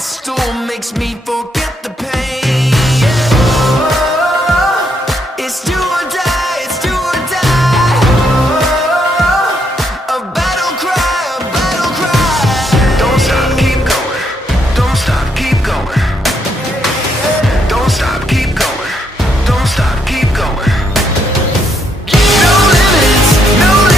stool makes me forget.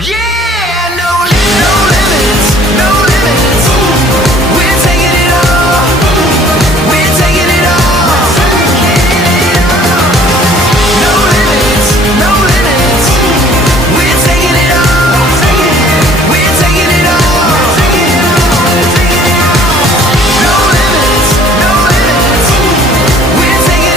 Yeah, no, limits, no limits, no limits.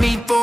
me.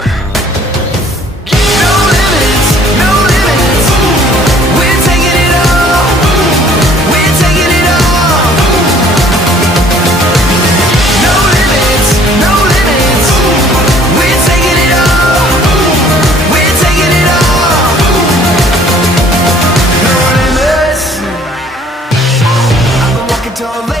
don't let